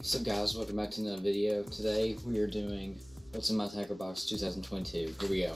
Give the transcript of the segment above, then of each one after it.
What's up guys, welcome back to another video. Today we are doing What's in My Tackle Box 2022. Here we go.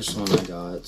First one I got,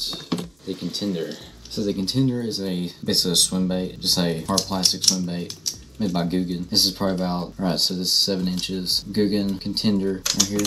the Contender. So the Contender is a basically a swim bait, just a hard plastic swim bait made by Googan. This is probably about, alright, so this is 7 inches. Googan Contender right here.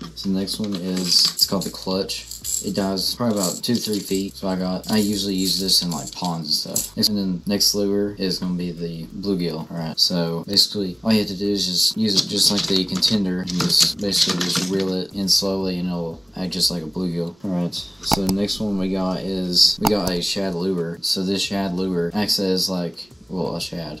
So the next one is, it's called the Klutch. It dives probably about two, three feet. So I got, I usually use this in like ponds and stuff. And then next lure is going to be the bluegill. Alright, so basically all you have to do is just use it just like the contender. And just basically just reel it in slowly and it'll act just like a bluegill. Alright, so the next one we got is, we got a shad lure. So this shad lure acts as like, well, a shad,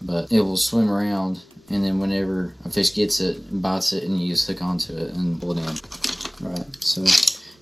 but it will swim around and then whenever a fish gets it, bites it, and you just hook onto it and pull it in. Alright, so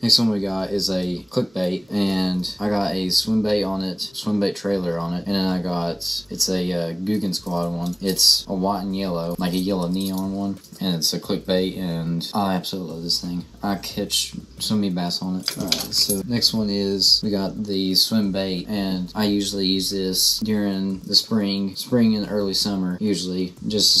Next one we got is a clickbait, and I got a swim bait on it, swim bait trailer on it, and then I got it's a uh, Googan Squad one. It's a white and yellow, like a yellow neon one, and it's a clickbait, and I absolutely love this thing. I catch so many bass on it. Alright, so next one is we got the swim bait, and I usually use this during the spring, spring and early summer, usually just the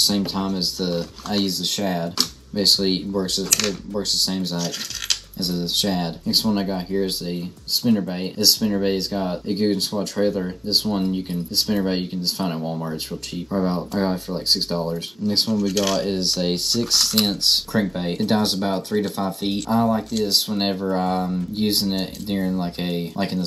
same time as the I use the shad. Basically, it works it works the same as I as a shad. Next one I got here is a spinner bait. This spinner bait has got a Googan Squad trailer. This one you can, the spinner bait you can just find at Walmart. It's real cheap. Right about, I got it for like $6. Next one we got is a 6th Sense crankbait. It dives about 3 to 5 feet. I like this whenever I'm using it during like a, like in the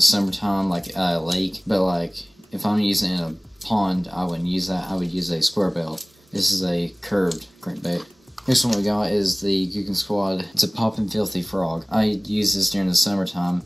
summertime, like a lake. But like, if I'm using it in a pond, I wouldn't use that. I would use a square bill. This is a curved crankbait. Next one we got is the Googan Squad. It's a poppin' filthy frog. I use this during the summertime.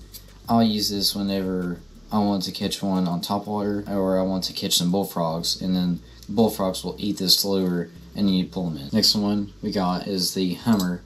I'll use this whenever I want to catch one on top water or I want to catch some bullfrogs and then the bullfrogs will eat this lure and you pull them in. Next one we got is the Hummer.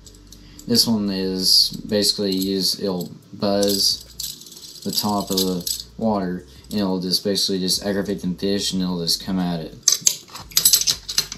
This one is basically use it'll buzz the top of the water and it'll just basically just aggravate them fish and it'll just come at it.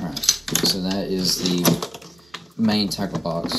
Alright, so that is the main tackle box.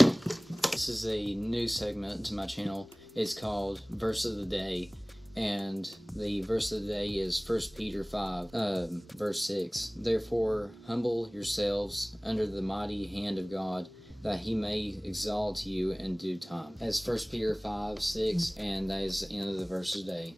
This is a new segment to my channel. It's called Verse of the Day, and the verse of the day is 1 Peter 5, um, verse 6. Therefore, humble yourselves under the mighty hand of God, that he may exalt you in due time. That's 1 Peter 5, 6, and that is the end of the verse of the day.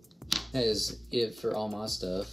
That is it for all my stuff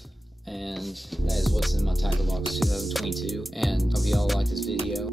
and that is what's in my tackle box 2022 and hope you all like this video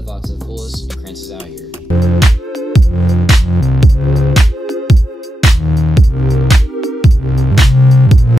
Jesus loves you. Live life to the fullest. Krantz is out here.